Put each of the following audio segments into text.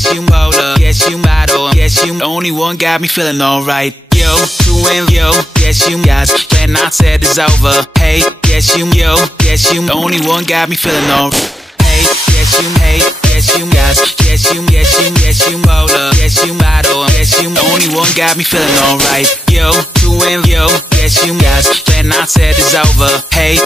Yes you motor, yes you model, yes you only one got me feeling alright. Yo, two and yo, yes you guys, when I said it's over. Hey, yes you, yo, yes you, The only one got me feeling alright. Hey, yes you hate, yes you guys, yes you, yes you, yes you motor, yes you model, yes you, the only one got me feeling alright. Yo, two and yo, yes you guys, when I said it's over. Hey,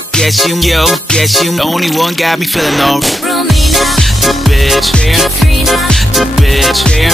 yes you, yo, yes you, The only one got me feeling alright. Romina, The bitch here, the bitch here.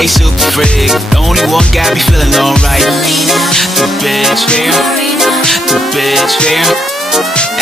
A super freak, only one got me feeling alright. The bitch here, the bitch here.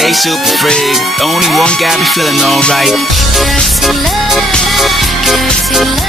A super freak, only one got me feeling alright. Dirty love, dirty love.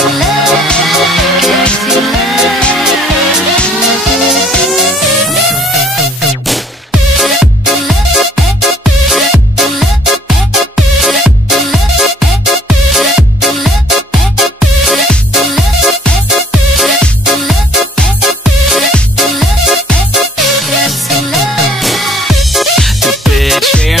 bitch fam,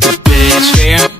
the bitch fam.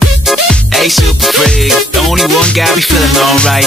A super freak, the only one got me feeling alright.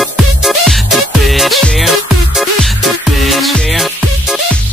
The bitch fam, the bitch fam.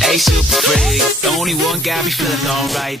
A super freak, the only one got me feeling alright.